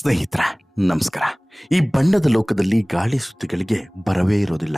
ಸ್ನೇಹಿತರ, ನಮಸ್ಕಾರ. ಈ ಬಣ್ಣದ ಲೋಕದಲ್ಲಿ ಗಾಳಿ ಸುದ್ದಿಗಳಿಗೆ ಬರವೇ ಇರೋದಿಲ್ಲ.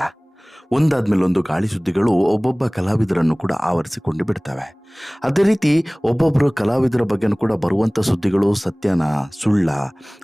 ಒಂದಾದ್ಮೇಲೆ ಒಂದು ಗಾಳಿ ಸುದ್ದಿಗಳು ಒಬ್ಬೊಬ್ಬ ಕಲಾವಿದರನ್ನು ಕೂಡ ಆವರಿಸಿಕೊಂಡು ಬಿಡ್ತವೆ. ಅದೇ ರೀತಿ ಒಬ್ಬೊಬ್ಬರು ಕಲಾವಿದರ ಬಗ್ಗೆನೂ ಕೂಡ ಬರುವಂಥ ಸುದ್ದಿಗಳು, ಸತ್ಯನ ಸುಳ್ಳ,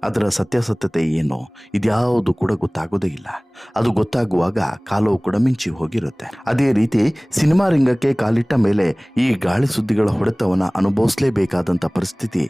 ಅದರ ಸತ್ಯಾಸತ್ಯತೆ ಏನು, ಇದ್ಯಾವುದು ಕೂಡ ಗೊತ್ತಾಗೋದೇ ಇಲ್ಲ. ಅದು ಗೊತ್ತಾಗುವಾಗ ಕಾಲವು ಕೂಡ ಮಿಂಚಿ ಹೋಗಿರುತ್ತೆ. ಅದೇ ರೀತಿ ಸಿನಿಮಾ ರಂಗಕ್ಕೆ ಕಾಲಿಟ್ಟ ಮೇಲೆ ಈ ಗಾಳಿ ಸುದ್ದಿಗಳ ಹೊಡೆತವನ್ನು ಅನುಭವಿಸಲೇಬೇಕಾದಂಥ ಪರಿಸ್ಥಿತಿ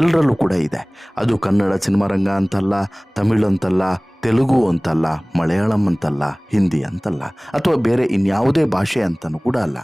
ಎಲ್ಲರಲ್ಲೂ ಕೂಡ ಇದೆ. ಅದು ಕನ್ನಡ ಸಿನಿಮಾ ರಂಗ ಅಂತಲ್ಲ, ತಮಿಳು ಅಂತಲ್ಲ, ತೆಲುಗು ಅಂತಲ್ಲ, ಮಲಯಾಳಂ ಅಂತಲ್ಲ, ಹಿಂದಿ ಅಂತಲ್ಲ, ಅಥವಾ ಬೇರೆ ಇನ್ಯಾವುದೇ ಭಾಷೆ ಅಂತಲೂ ಕೂಡ ಅಲ್ಲ.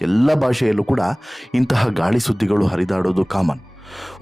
ಎಲ್ಲ ಭಾಷೆಯಲ್ಲೂ ಕೂಡ ಇಂತಹ ಗಾಳಿ ಸುದ್ದಿಗಳು ಹರಿದಾಡೋದು ಕಾಮನ್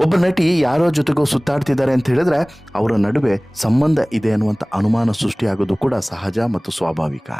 ಒಬ್ಬ ನಟಿ ಯಾರೋ ಜೊತೆಗೂ ಸುತ್ತಾಡ್ತಿದ್ದಾರೆ ಅಂತ ಹೇಳಿದ್ರೆ ಅವರ ನಡುವೆ ಸಂಬಂಧ ಇದೆ ಅನ್ನುವಂಥ ಅನುಮಾನ ಸೃಷ್ಟಿಯಾಗೋದು ಕೂಡ ಸಹಜ ಮತ್ತು ಸ್ವಾಭಾವಿಕ.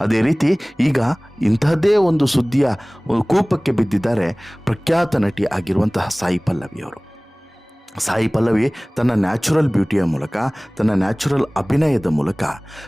ಅದೇ ರೀತಿ ಈಗ ಇಂತಹದ್ದೇ ಒಂದು ಸುದ್ದಿಯ ಕೂಪಕ್ಕೆ ಬಿದ್ದಿದ್ದಾರೆ ಪ್ರಖ್ಯಾತ ನಟಿ ಆಗಿರುವಂತಹ ಸಾಯಿ ಪಲ್ಲವಿಯವರು ಸಾಯಿ ಪಲ್ಲವಿ ತನ್ನ ನ್ಯಾಚುರಲ್ ಬ್ಯೂಟಿಯ ಮೂಲಕ, ತನ್ನ ನ್ಯಾಚುರಲ್ ಅಭಿನಯದ ಮೂಲಕ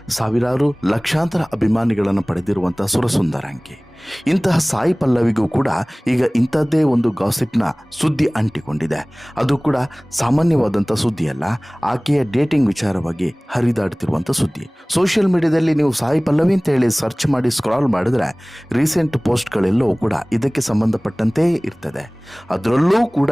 ಸಾವಿರಾರು ಲಕ್ಷಾಂತರ ಅಭಿಮಾನಿಗಳನ್ನು ಪಡೆದಿರುವಂಥ ಸುರಸುಂದರಾಂಗಿ ಇಂತಹ ಸಾಯಿ ಪಲ್ಲವಿಗೂ ಕೂಡ ಈಗ ಇಂಥದ್ದೇ ಒಂದು ಗಾಸಿಪ್ನ ಸುದ್ದಿ ಅಂಟಿಕೊಂಡಿದೆ. ಅದು ಕೂಡ ಸಾಮಾನ್ಯವಾದಂಥ ಸುದ್ದಿ ಅಲ್ಲ ಆಕೆಯ ಡೇಟಿಂಗ್ ವಿಚಾರವಾಗಿ ಹರಿದಾಡ್ತಿರುವಂಥ ಸುದ್ದಿ. ಸೋಷಿಯಲ್ ಮೀಡಿಯಾದಲ್ಲಿ ನೀವು ಸಾಯಿ ಪಲ್ಲವಿ ಅಂತ ಹೇಳಿ ಸರ್ಚ್ ಮಾಡಿ ಸ್ಕ್ರಾಲ್ ಮಾಡಿದ್ರೆ ರೀಸೆಂಟ್ ಪೋಸ್ಟ್ಗಳೆಲ್ಲವೂ ಕೂಡ ಇದಕ್ಕೆ ಸಂಬಂಧಪಟ್ಟಂತೆ ಇರ್ತದೆ. ಅದರಲ್ಲೂ ಕೂಡ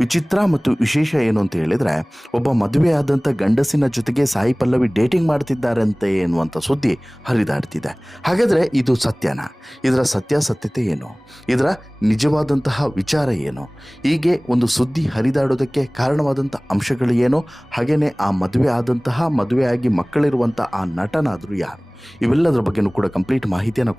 ವಿಚಿತ್ರ ಮತ್ತು ವಿಶೇಷ ಏನು ಅಂತ ಹೇಳಿದರೆ, ಒಬ್ಬ ಮದುವೆಯಾದಂಥ ಗಂಡಸಿನ ಜೊತೆಗೆ ಸಾಯಿ ಪಲ್ಲವಿ ಡೇಟಿಂಗ್ ಮಾಡ್ತಿದ್ದಾರಂತೆ ಎನ್ನುವಂಥ ಸುದ್ದಿ ಹರಿದಾಡ್ತಿದೆ. ಹಾಗಾದರೆ ಇದು ಸತ್ಯನಾ? ಇದರ ಸತ್ಯಾಸತ್ಯತೆ ಏನು? ಇದರ ನಿಜವಾದಂತಹ ವಿಚಾರ ಏನು? ಹೀಗೆ ಒಂದು ಸುದ್ದಿ ಹರಿದಾಡೋದಕ್ಕೆ ಕಾರಣವಾದಂಥ ಅಂಶಗಳು ಏನು? ಹಾಗೆಯೇ ಆ ಮದುವೆ ಆದಂತಹ, ಮದುವೆಯಾಗಿ ಮಕ್ಕಳಿರುವಂಥ ಆ ನಟನಾದರೂ ಯಾರು? ಇವೆಲ್ಲದರ ಬಗ್ಗೆನೂ ಕೂಡ ಕಂಪ್ಲೀಟ್ ಮಾಹಿತಿಯನ್ನು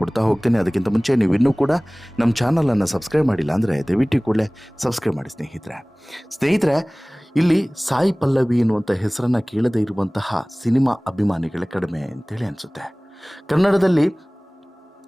ಕೊಡ್ತಾ ಹೋಗ್ತೇನೆ. ಅದಕ್ಕಿಂತ ಮುಂಚೆ ನೀವು ಇನ್ನೂ ಕೂಡ ನಮ್ಮ ಚಾನಲನ್ನು ಸಬ್ಸ್ಕ್ರೈಬ್ ಮಾಡಿಲ್ಲ ಅಂದರೆ ದಯವಿಟ್ಟು ಕೂಡಲೇ ಸಬ್ಸ್ಕ್ರೈಬ್ ಮಾಡಿ ಸ್ನೇಹಿತರೆ. ಸ್ನೇಹಿತರೆ, ಇಲ್ಲಿ ಸಾಯಿ ಪಲ್ಲವಿ ಎನ್ನುವಂಥ ಹೆಸರನ್ನು ಕೇಳದೇ ಇರುವಂತಹ ಸಿನಿಮಾ ಅಭಿಮಾನಿಗಳೇ ಕಡಿಮೆ ಅಂತೇಳಿ ಅನಿಸುತ್ತೆ. ಕನ್ನಡದಲ್ಲಿ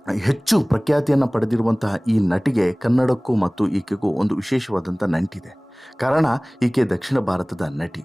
ಹೆಚ್ಚು ಪ್ರಖ್ಯಾತಿಯನ್ನು ಪಡೆದಿರುವಂತಹ ಈ ನಟಿಗೆ ಕನ್ನಡಕ್ಕೂ ಮತ್ತು ಈಕೆಗೂ ಒಂದು ವಿಶೇಷವಾದಂಥ ನಂಟಿದೆ. ಕಾರಣ, ಈಕೆ ದಕ್ಷಿಣ ಭಾರತದ ನಟಿ.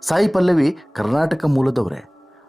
ಸಾಯಿ ಪಲ್ಲವಿ ಕರ್ನಾಟಕ ಮೂಲದವರೇ.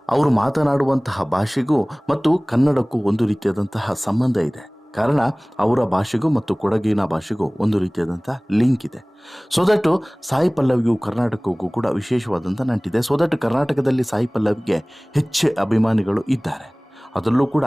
ಅವರು ಮಾತನಾಡುವಂತಹ ಭಾಷೆಗೂ ಮತ್ತು ಕನ್ನಡಕ್ಕೂ ಒಂದು ರೀತಿಯಾದಂತಹ ಸಂಬಂಧ ಇದೆ. ಕಾರಣ, ಅವರ ಭಾಷೆಗೂ ಮತ್ತು ಕೊಡಗಿನ ಭಾಷೆಗೂ ಒಂದು ರೀತಿಯಾದಂಥ ಲಿಂಕ್ ಇದೆ. ಸೊ ದಟ್ ಸಾಯಿ ಪಲ್ಲವಿಗೂ ಕರ್ನಾಟಕಕ್ಕೂ ಕೂಡ ವಿಶೇಷವಾದಂಥ ನಂಟಿದೆ. ಸೊ ದಟ್ ಕರ್ನಾಟಕದಲ್ಲಿ ಸಾಯಿ ಪಲ್ಲವಿಗೆ ಹೆಚ್ಚು ಅಭಿಮಾನಿಗಳು ಇದ್ದಾರೆ. ಅದರಲ್ಲೂ ಕೂಡ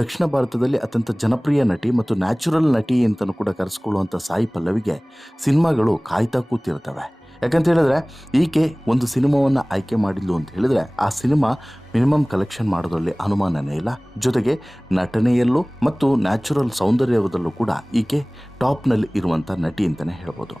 ದಕ್ಷಿಣ ಭಾರತದಲ್ಲಿ ಅತ್ಯಂತ ಜನಪ್ರಿಯ ನಟಿ ಮತ್ತು ನ್ಯಾಚುರಲ್ ನಟಿ ಅಂತಲೂ ಕೂಡ ಕರೆಸ್ಕೊಳ್ಳುವಂಥ ಸಾಯಿ ಪಲ್ಲವಿಗೆ ಸಿನಿಮಾಗಳು ಕಾಯ್ತಾ ಕೂತಿರ್ತವೆ. ಯಾಕಂತ ಹೇಳಿದ್ರೆ ಈಕೆ ಒಂದು ಸಿನಿಮಾವನ್ನು ಆಯ್ಕೆ ಮಾಡಿದ್ಲು ಅಂತ ಹೇಳಿದ್ರೆ ಆ ಸಿನಿಮಾ ಮಿನಿಮಮ್ ಕಲೆಕ್ಷನ್ ಮಾಡೋದ್ರಲ್ಲಿ ಅನುಮಾನನೇ ಇಲ್ಲ. ಜೊತೆಗೆ ನಟನೆಯಲ್ಲೂ ಮತ್ತು ನ್ಯಾಚುರಲ್ ಸೌಂದರ್ಯದಲ್ಲೂ ಕೂಡ ಈಕೆ ಟಾಪ್ನಲ್ಲಿ ಇರುವಂಥ ನಟಿ ಅಂತಲೇ ಹೇಳ್ಬೋದು.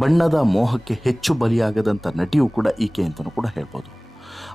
ಬಣ್ಣದ ಮೋಹಕ್ಕೆ ಹೆಚ್ಚು ಬಲಿಯಾಗದಂಥ ನಟಿಯೂ ಕೂಡ ಈಕೆ ಅಂತಲೂ ಕೂಡ ಹೇಳ್ಬೋದು.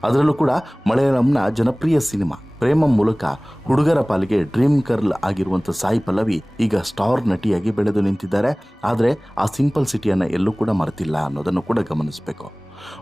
ಅದರಲ್ಲೂ ಕೂಡ ಮಲಯಾಳಂನ ಜನಪ್ರಿಯ ಸಿನಿಮಾ. ಪ್ರೇಮ ಮೂಲಕ ಹುಡುಗರ ಪಾಲಿಗೆ ಡ್ರೀಮ್ ಕರ್ಲ್ ಆಗಿರುವಂಥ ಸಾಯಿ ಪಲ್ಲವಿ ಈಗ ಸ್ಟಾರ್ ನಟಿಯಾಗಿ ಬೆಳೆದು ನಿಂತಿದ್ದಾರೆ. ಆದರೆ ಆ ಸಿಂಪಲ್ ಸಿಟಿಯನ್ನು ಎಲ್ಲೂ ಕೂಡ ಮರೆತಿಲ್ಲ ಅನ್ನೋದನ್ನು ಕೂಡ ಗಮನಿಸಬೇಕು.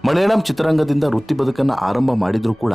ಮಲಯಾಳಂ ಚಿತ್ರರಂಗದಿಂದ ವೃತ್ತಿ ಬದುಕನ್ನು ಆರಂಭ ಮಾಡಿದರೂ ಕೂಡ,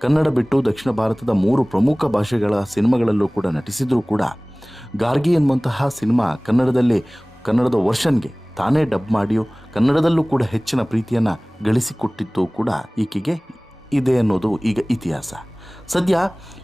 ಕನ್ನಡ ಬಿಟ್ಟು ದಕ್ಷಿಣ ಭಾರತದ ಮೂರು ಪ್ರಮುಖ ಭಾಷೆಗಳ ಸಿನಿಮಾಗಳಲ್ಲೂ ಕೂಡ ನಟಿಸಿದರೂ ಕೂಡ, ಗಾರ್ಗಿ ಎನ್ನುವಂತಹ ಸಿನಿಮಾ ಕನ್ನಡದಲ್ಲಿ ಕನ್ನಡದ ವರ್ಷನ್ಗೆ ತಾನೇ ಡಬ್ ಮಾಡಿಯೋ ಕನ್ನಡದಲ್ಲೂ ಕೂಡ ಹೆಚ್ಚಿನ ಪ್ರೀತಿಯನ್ನು ಗಳಿಸಿಕೊಟ್ಟಿತ್ತು ಕೂಡ ಈಕೆಗೆ ಇದೆ ಅನ್ನೋದು ಈಗ ಇತಿಹಾಸ. ಸದ್ಯ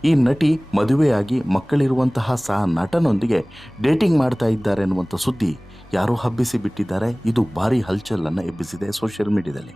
ಈ ನಟಿ ಮದುವೆಯಾಗಿ ಮಕ್ಕಳಿರುವಂತಹ ಸಹ ನಟನೊಂದಿಗೆ ಡೇಟಿಂಗ್ ಮಾಡ್ತಾ ಇದ್ದಾರೆ ಅನ್ನುವಂಥ ಸುದ್ದಿ ಯಾರೋ ಹಬ್ಬಿಸಿ ಬಿಟ್ಟಿದ್ದಾರೆ. ಇದು ಭಾರಿ ಹಲ್ಚಲನ್ನು ಎಬ್ಬಿಸಿದೆ ಸೋಷಿಯಲ್ ಮೀಡಿಯಾದಲ್ಲಿ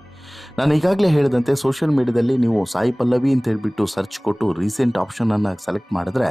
ನಾನು ಈಗಾಗಲೇ ಹೇಳಿದಂತೆ ಸೋಷಿಯಲ್ ಮೀಡಿಯಾದಲ್ಲಿ ನೀವು ಸಾಯಿ ಪಲ್ಲವಿ ಅಂತ ಹೇಳಿಬಿಟ್ಟು ಸರ್ಚ್ ಕೊಟ್ಟು ರೀಸೆಂಟ್ ಆಪ್ಷನನ್ನು ಸೆಲೆಕ್ಟ್ ಮಾಡಿದ್ರೆ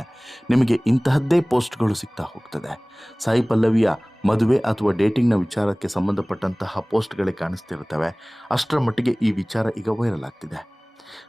ನಿಮಗೆ ಇಂತಹದ್ದೇ ಪೋಸ್ಟ್ಗಳು ಸಿಗ್ತಾ ಹೋಗ್ತದೆ. ಸಾಯಿ ಪಲ್ಲವಿಯ ಮದುವೆ ಅಥವಾ ಡೇಟಿಂಗ್ನ ವಿಚಾರಕ್ಕೆ ಸಂಬಂಧಪಟ್ಟಂತಹ ಪೋಸ್ಟ್ಗಳೇ ಕಾಣಿಸ್ತಿರ್ತವೆ ಅಷ್ಟರ ಮಟ್ಟಿಗೆ ಈ ವಿಚಾರ ಈಗ ವೈರಲ್ ಆಗ್ತಿದೆ.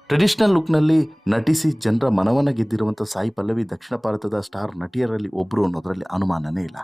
ಟ್ರೆಡಿಷನಲ್ ಲುಕ್ನಲ್ಲಿ ನಟಿಸಿ ಜನರ ಮನವನ್ನು ಗೆದ್ದಿರುವಂಥ ಸಾಯಿ ಪಲ್ಲವಿ ದಕ್ಷಿಣ ಭಾರತದ ಸ್ಟಾರ್ ನಟಿಯರಲ್ಲಿ ಒಬ್ಬರು ಅನ್ನೋದರಲ್ಲಿ ಅನುಮಾನನೇ ಇಲ್ಲ.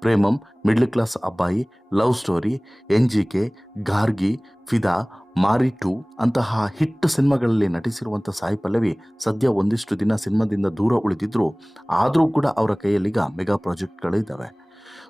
Premam middle class Abbayi love story N G K, Gargi, Fidaa, Maari two ಅಂತಹ ಹಿಟ್ ಸಿನಿಮಾಗಳಲ್ಲಿ ನಟಿಸಿರುವಂಥ ಸಾಯಿ ಪಲ್ಲವಿ ಸದ್ಯ ಒಂದಿಷ್ಟು ದಿನ ಸಿನಿಮಾದಿಂದ ದೂರ ಉಳಿದಿದ್ದರು ಆದರೂ ಕೂಡ ಅವರ ಕೈಯಲ್ಲಿಗ ಮೆಗಾ ಪ್ರಾಜೆಕ್ಟ್ಗಳಿದ್ದಾವೆ.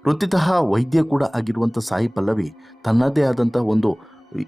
ವೃತ್ತಿತಃ ವೈದ್ಯ ಕೂಡ ಆಗಿರುವಂಥ ಸಾಯಿ ಪಲ್ಲವಿ ತನ್ನದೇ ಆದಂಥ ಒಂದು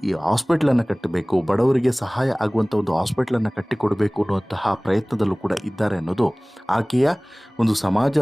ಈ ಹಾಸ್ಪಿಟ್ಲನ್ನು ಕಟ್ಟಬೇಕು, ಬಡವರಿಗೆ ಸಹಾಯ ಆಗುವಂಥ ಒಂದು ಹಾಸ್ಪಿಟ್ಲನ್ನು ಕಟ್ಟಿಕೊಡಬೇಕು ಅನ್ನುವಂತಹ ಪ್ರಯತ್ನದಲ್ಲೂ ಕೂಡ ಇದ್ದಾರೆ ಅನ್ನೋದು ಆಕೆಯ ಒಂದು ಸಮಾಜ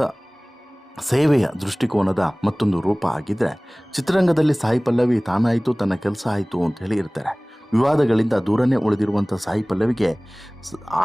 ಸೇವೆಯ ದೃಷ್ಟಿಕೋನದ ಮತ್ತೊಂದು ರೂಪ ಆಗಿದ್ದರೆ ಚಿತ್ರರಂಗದಲ್ಲಿ ಸಾಯಿ ಪಲ್ಲವಿ ತಾನಾಯಿತು, ತನ್ನ ಕೆಲಸ ಆಯಿತು ಅಂತ ಹೇಳಿ ಇರ್ತಾರೆ. ವಿವಾದಗಳಿಂದ ದೂರನೇ ಉಳಿದಿರುವಂಥ ಸಾಯಿ ಪಲ್ಲವಿಗೆ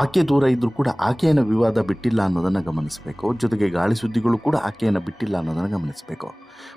ಆಕೆ ದೂರ ಇದ್ದರೂ ಕೂಡ ಆಕೆಯನ್ನು ವಿವಾದ ಬಿಟ್ಟಿಲ್ಲ ಅನ್ನೋದನ್ನು ಗಮನಿಸಬೇಕು. ಜೊತೆಗೆ ಗಾಳಿ ಸುದ್ದಿಗಳು ಕೂಡ ಆಕೆಯನ್ನು ಬಿಟ್ಟಿಲ್ಲ ಅನ್ನೋದನ್ನು ಗಮನಿಸಬೇಕು.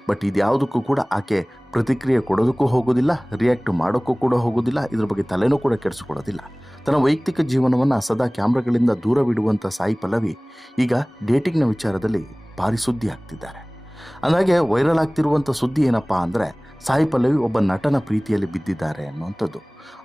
ಬಟ್ ಇದ್ಯಾವುದಕ್ಕೂ ಕೂಡ ಆಕೆ ಪ್ರತಿಕ್ರಿಯೆ ಕೊಡೋದಕ್ಕೂ ಹೋಗೋದಿಲ್ಲ ರಿಯಾಕ್ಟ್ ಮಾಡೋಕ್ಕೂ ಕೂಡ ಹೋಗೋದಿಲ್ಲ, ಇದ್ರ ಬಗ್ಗೆ ತಲೆನೂ ಕೂಡ ಕೆಡಿಸ್ಕೊಡೋದಿಲ್ಲ ತನ್ನ ವೈಯಕ್ತಿಕ ಜೀವನವನ್ನು ಸದಾ ಕ್ಯಾಮ್ರಾಗಳಿಂದ ದೂರವಿಡುವಂಥ ಸಾಯಿ ಪಲ್ಲವಿ ಈಗ ಡೇಟಿಂಗ್ನ ವಿಚಾರದಲ್ಲಿ ಭಾರಿ ಸುದ್ದಿ ಆಗ್ತಿದ್ದಾರೆ. ಅಂದಾಗೆ ವೈರಲ್ ಆಗ್ತಿರುವಂಥ ಸುದ್ದಿ ಏನಪ್ಪ ಅಂದರೆ, ಸಾಯಿ ಪಲ್ಲವಿ ಒಬ್ಬ ನಟನ ಪ್ರೀತಿಯಲ್ಲಿ ಬಿದ್ದಿದ್ದಾರೆ ಅನ್ನುವಂಥದ್ದು.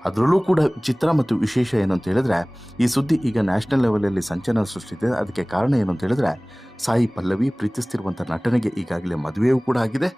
ಅದರಲ್ಲೂ ಕೂಡ ಚಿತ್ರ ಮತ್ತು ವಿಶೇಷ ಏನು ಹೇಳಿದ್ರೆ, ಈ ಸುದ್ದಿ ಈಗ ನ್ಯಾಷನಲ್ ಲೆವೆಲಲ್ಲಿ ಸಂಚಲನ ಸೃಷ್ಟಿಸಿದೆ ಅದಕ್ಕೆ ಕಾರಣ ಏನು ಅಂತ ಹೇಳಿದ್ರೆ, ಸಾಯಿ ಪಲ್ಲವಿ ಪ್ರೀತಿಸ್ತಿರುವಂಥ ನಟನೆಗೆ ಈಗಾಗಲೇ ಮದುವೆಯೂ ಕೂಡ ಆಗಿದೆ.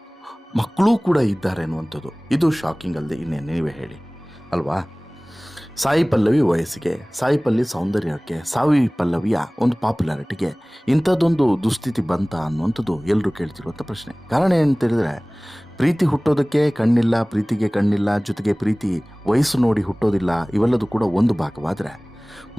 ಮಕ್ಕಳೂ ಕೂಡ ಇದ್ದಾರೆ ಅನ್ನುವಂಥದ್ದು. ಇದು ಶಾಕಿಂಗ್ ಅಲ್ಲದೆ ಇನ್ನೇನು ನೀವೇ ಹೇಳಿ. ಅಲ್ವಾ? ಸಾಯಿ ಪಲ್ಲವಿ ವಯಸ್ಸಿಗೆ, ಸಾಯಿ ಪಲ್ಲಿ ಸೌಂದರ್ಯಕ್ಕೆ ಸಾವಿ ಪಲ್ಲವಿಯ ಒಂದು ಪಾಪ್ಯುಲಾರಿಟಿಗೆ ಇಂಥದ್ದೊಂದು ದುಸ್ಥಿತಿ ಬಂತ ಅನ್ನುವಂಥದ್ದು ಎಲ್ಲರೂ ಕೇಳ್ತಿರುವಂಥ ಪ್ರಶ್ನೆ. ಕಾರಣ ಏನು ಹೇಳಿದರೆ ಪ್ರೀತಿ ಹುಟ್ಟೋದಕ್ಕೆ ಕಣ್ಣಿಲ್ಲ, ಪ್ರೀತಿಗೆ ಕಣ್ಣಿಲ್ಲ, ಜೊತೆಗೆ ಪ್ರೀತಿ ವಯಸ್ಸು ನೋಡಿ ಹುಟ್ಟೋದಿಲ್ಲ, ಇವೆಲ್ಲದೂ ಕೂಡ ಒಂದು ಭಾಗವಾದರೆ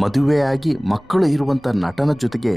ಮದುವೆಯಾಗಿ ಮಕ್ಕಳು ಇರುವಂಥ ನಟನ ಜೊತೆಗೆ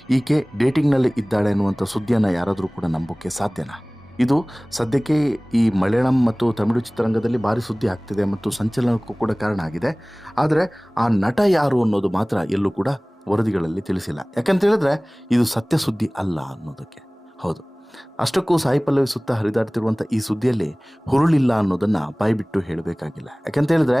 ಈಕೆ ಡೇಟಿಂಗ್ನಲ್ಲಿ ಇದ್ದಾಳೆ ಅನ್ನುವಂಥ ಸುದ್ದಿಯನ್ನು ಯಾರಾದರೂ ಕೂಡ ನಂಬೋಕ್ಕೆ ಸಾಧ್ಯನಾ? ಇದು ಸದ್ಯಕ್ಕೆ ಈ ಮಲಯಾಳಂ ಮತ್ತು ತಮಿಳು ಚಿತ್ರರಂಗದಲ್ಲಿ ಭಾರಿ ಸುದ್ದಿ ಆಗ್ತಿದೆ ಮತ್ತು ಸಂಚಲನಕ್ಕೂ ಕೂಡ ಕಾರಣ ಆಗಿದೆ. ಆದರೆ ಆ ನಟ ಯಾರು ಅನ್ನೋದು ಮಾತ್ರ ಎಲ್ಲೂ ಕೂಡ ವರದಿಗಳಲ್ಲಿ ತಿಳಿಸಿಲ್ಲ. ಯಾಕಂತ ಹೇಳಿದ್ರೆ ಇದು ಸತ್ಯ ಸುದ್ದಿ ಅಲ್ಲ ಅನ್ನೋದಕ್ಕೆ. ಹೌದು. ಅಷ್ಟಕ್ಕೂ ಸಾಯಿ ಪಲ್ಲವಿ ಸುತ್ತ ಹರಿದಾಡ್ತಿರುವಂಥ ಈ ಸುದ್ದಿಯಲ್ಲಿ ಹುರುಳಿಲ್ಲ ಅನ್ನೋದನ್ನು ಬಾಯ್ಬಿಟ್ಟು ಹೇಳಬೇಕಾಗಿಲ್ಲ. ಯಾಕಂತ ಹೇಳಿದ್ರೆ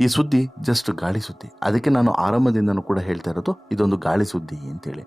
ಈ ಸುದ್ದಿ ಜಸ್ಟ್ ಗಾಳಿ ಸುದ್ದಿ. ಅದಕ್ಕೆ ನಾನು ಆರಂಭದಿಂದನೂ ಕೂಡ ಹೇಳ್ತಾ ಇರೋದು ಇದೊಂದು ಗಾಳಿ ಸುದ್ದಿ ಅಂತೇಳಿ.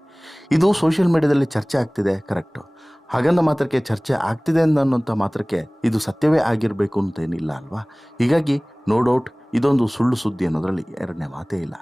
ಇದು ಸೋಷಿಯಲ್ ಮೀಡಿಯಾದಲ್ಲಿ ಚರ್ಚೆ ಆಗ್ತಿದೆ ಕರೆಕ್ಟು ಹಾಗಂದ ಮಾತ್ರಕ್ಕೆ ಚರ್ಚೆ ಆಗ್ತಿದೆ ಅನ್ನೋಂಥ ಮಾತ್ರಕ್ಕೆ ಇದು ಸತ್ಯವೇ ಆಗಿರಬೇಕು ಅಂತೇನಿಲ್ಲ ಅಲ್ವಾ? ಹೀಗಾಗಿ ನೋ ಡೌಟ್ ಇದೊಂದು ಸುಳ್ಳು ಸುದ್ದಿ ಅನ್ನೋದರಲ್ಲಿ ಎರಡನೇ ಮಾತೇ ಇಲ್ಲ.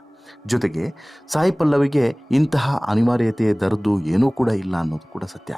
ಜೊತೆಗೆ ಸಾಯಿ ಪಲ್ಲವಿಗೆ ಇಂತಹ ಅನಿವಾರ್ಯತೆ ದರ್ದು ಏನೂ ಕೂಡ ಇಲ್ಲ ಅನ್ನೋದು ಕೂಡ ಸತ್ಯ.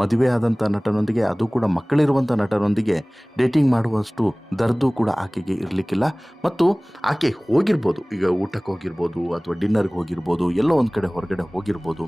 ಮದುವೆ ಆದಂಥ ನಟನೊಂದಿಗೆ ಅದು ಕೂಡ ಮಕ್ಕಳಿರುವಂಥ ನಟನೊಂದಿಗೆ ಡೇಟಿಂಗ್ ಮಾಡುವಷ್ಟು ದರ್ದು ಕೂಡ ಆಕೆಗೆ ಇರಲಿಕ್ಕಿಲ್ಲ. ಮತ್ತು ಆಕೆ ಹೋಗಿರ್ಬೋದು, ಈಗ ಊಟಕ್ಕೆ ಹೋಗಿರ್ಬೋದು ಅಥವಾ ಡಿನ್ನರ್ಗೆ ಹೋಗಿರ್ಬೋದು, ಎಲ್ಲೋ ಒಂದು ಕಡೆ ಹೊರಗಡೆ ಹೋಗಿರ್ಬೋದು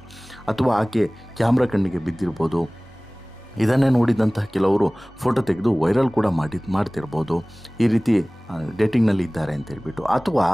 ಅಥವಾ ಆಕೆ ಕ್ಯಾಮ್ರಾ ಕಣ್ಣಿಗೆ ಬಿದ್ದಿರ್ಬೋದು. ಇದನ್ನೇ ನೋಡಿದಂತಹ ಕೆಲವರು ಫೋಟೋ ತೆಗೆದು ವೈರಲ್ ಕೂಡ ಮಾಡಿ, ಮಾಡ್ತಿರ್ಬೋದು. ಈ ರೀತಿ ಡೇಟಿಂಗ್ನಲ್ಲಿ ಇದ್ದಾರೆ ಅಂತ ಹೇಳ್ಬಿಟ್ಟು. ಅಥವಾ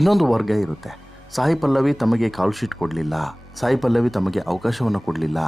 ಇನ್ನೊಂದು ವರ್ಗ ಇರುತ್ತೆ. ಸಾಯಿ ಪಲ್ಲವಿ ತಮಗೆ ಕಾಲ್ ಶೀಟ್ ಕೊಡಲಿಲ್ಲ. ಸಾಯಿ ಪಲ್ಲವಿ ತಮಗೆ ಅವಕಾಶವನ್ನು ಕೊಡಲಿಲ್ಲ.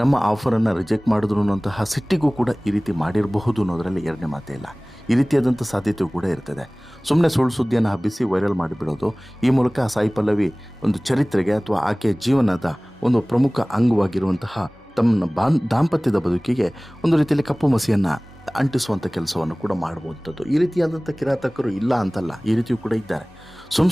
ನಮ್ಮ ಆಫರನ್ನು ರಿಜೆಕ್ಟ್ ಮಾಡಿದ್ರು ಅನ್ನೋಂತಹ ಸಿಟ್ಟಿಗೂ ಕೂಡ ಈ ರೀತಿ ಮಾಡಿರಬಹುದು ಅನ್ನೋದರಲ್ಲಿ ಎರಡನೇ ಮಾತೇ ಇಲ್ಲ. ಈ ರೀತಿಯಾದಂಥ ಸಾಧ್ಯತೆಯೂ ಕೂಡ ಇರ್ತದೆ. ಸುಮ್ಮನೆ ಸುಳ್ಳು ಸುದ್ದಿಯನ್ನು ಹಬ್ಬಿಸಿ ವೈರಲ್ ಮಾಡಿಬಿಡೋದು ಈ ಮೂಲಕ ಸಾಯಿ ಪಲ್ಲವಿ ಒಂದು ಚರಿತ್ರೆಗೆ ಅಥವಾ ಆಕೆಯ ಜೀವನದ ಒಂದು ಪ್ರಮುಖ ಅಂಗವಾಗಿರುವಂತಹ ತಮ್ಮ ಬಾನ್, ದಾಂಪತ್ಯದ ಬದುಕಿಗೆ ಒಂದು ರೀತಿಯಲ್ಲಿ ಕಪ್ಪು ಮಸಿಯನ್ನು ಅಂಟಿಸುವಂಥ ಕೆಲಸವನ್ನು ಕೂಡ ಮಾಡುವಂಥದ್ದು. ಈ ರೀತಿಯಾದಂಥ ಕಿರಾತಕರು ಇಲ್ಲ ಅಂತಲ್ಲ, ಈ ರೀತಿಯೂ ಕೂಡ ಇದ್ದಾರೆ. ಸುಮ್ಮ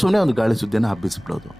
ಸುಮ್ಮನೆ ಒಂದು ಗಾಳಿ ಸುದ್ದಿಯನ್ನು ಹಬ್ಬಿಸಿಬಿಡೋದು.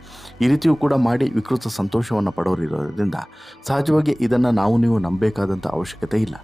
ಈ ರೀತಿಯೂ ಕೂಡ ಮಾಡಿ ವಿಕೃತ ಸಂತೋಷವನ್ನು ಪಡೋರಿರೋದ್ರಿಂದ ಸಹಜವಾಗಿ ಇದನ್ನು ನಾವು ನೀವು ನಂಬಬೇಕಾದಂಥ ಅವಶ್ಯಕತೆ ಇಲ್ಲ.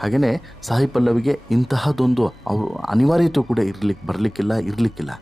ಹಾಗೆಯೇ ಸಾಯಿ ಪಲ್ಲವಿಗೆ ಇಂತಹದೊಂದು ಅವ, ಅನಿವಾರ್ಯತೆ ಕೂಡ ಇರಲಿಕ್ಕೆ ಬರಲಿಕ್ಕಿಲ್ಲ, ಇರಲಿಕ್ಕಿಲ್ಲ.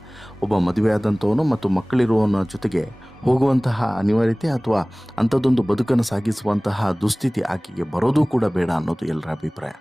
ಒಬ್ಬ ಮದುವೆಯಾದಂಥವನು ಮತ್ತು ಮಕ್ಕಳಿರುವವನ ಜೊತೆಗೆ ಹೋಗುವಂತಹ ಅನಿವಾರ್ಯತೆ ಅಥವಾ ಅಂಥದ್ದೊಂದು ಬದುಕನ್ನು ಸಾಗಿಸುವಂತಹ ದುಸ್ಥಿತಿ ಆಕೆಗೆ ಬರೋದು ಕೂಡ ಬೇಡ ಅನ್ನೋದು ಎಲ್ಲರ ಅಭಿಪ್ರಾಯ.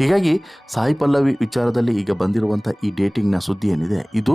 ಹೀಗಾಗಿ ಸಾಯಿ ಪಲ್ಲವಿ ವಿಚಾರದಲ್ಲಿ ಈಗ ಬಂದಿರುವಂಥ ಈ ಡೇಟಿಂಗ್ನ ಸುದ್ದಿ ಏನಿದೆ? ಇದು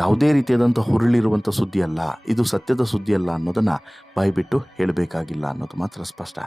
ಯಾವುದೇ ರೀತಿಯಾದಂಥ ಹುರುಳಿರುವಂಥ ಸುದ್ದಿ ಅಲ್ಲ, ಇದು ಸತ್ಯದ ಸುದ್ದಿ ಅಲ್ಲ ಅನ್ನೋದನ್ನು ಬಾಯ್ಬಿಟ್ಟು ಹೇಳಬೇಕಾಗಿಲ್ಲ ಅನ್ನೋದು ಮಾತ್ರ ಸ್ಪಷ್ಟ.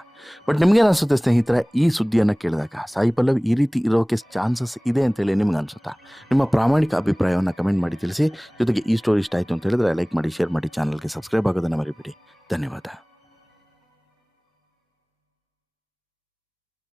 ಬಟ್ ನಿಮಗೇನು ಅನಿಸುತ್ತೆ ಸ್ನೇಹಿತರೆ, ಈ ಸುದ್ದಿಯನ್ನು ಕೇಳಿದಾಗ ಸಾಯಿ ಪಲ್ಲವಿ ಈ ರೀತಿ ಇರೋಕೆ ಚಾನ್ಸಸ್ ಇದೆ ಅಂತೇಳಿ ನಿಮ್ಗೆ ಅನಿಸುತ್ತಾ? ನಿಮ್ಮ ಪ್ರಾಮಾಣಿಕ ಅಭಿಪ್ರಾಯವನ್ನು ಕಮೆಂಟ್ ಮಾಡಿ ತಿಳಿಸಿ, ಜೊತೆಗೆ ಈ ಸ್ಟೋರಿ ಇಷ್ಟ ಆಯಿತು ಅಂತ ಹೇಳಿದ್ರೆ ಲೈಕ್ ಮಾಡಿ, ಶೇರ್ ಮಾಡಿ, ಚಾನಲ್ಗೆ ಸಬ್ಸ್ಕ್ರೈಬ್ ಆಗೋದನ್ನು ಮರಿಬೇಡಿ ಧನ್ಯವಾದ